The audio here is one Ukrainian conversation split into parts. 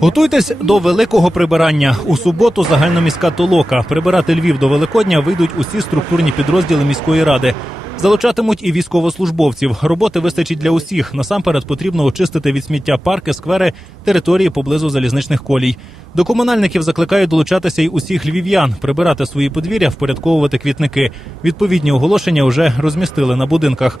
Готуйтесь до великого прибирання. У суботу загальноміська толока. Прибирати Львів до Великодня вийдуть усі структурні підрозділи міської ради. Залучатимуть і військовослужбовців. Роботи вистачить для усіх. Насамперед потрібно очистити від сміття парки, сквери, території поблизу залізничних колій. До комунальників закликають долучатися й усіх львів'ян, прибирати свої подвір'я, впорядковувати квітники. Відповідні оголошення вже розмістили на будинках.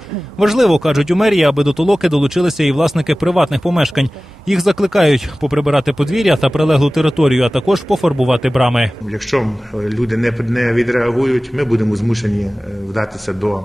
Важливо кажуть у мерії, аби до толоки долучилися і власники приватних помешкань. Їх закликають поприбирати подвір'я та прилеглу територію, а також пофарбувати брами. Якщо е, люди не, відреагують, ми будемо змушені е, вдатися до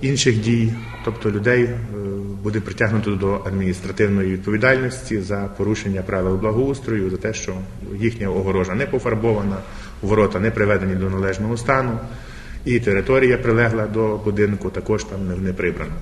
інших дій, тобто людей е, буде притягнуто до адміністративної відповідальності за порушення правил благоустрою, за те, що їхня огорожа не пофарбована, ворота не приведені до належного стану, і територія прилегла до будинку також там не прибрана.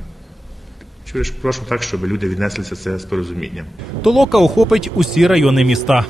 Прошу так, щоб люди віднеслися це з порозумінням. Толока охопить усі райони міста.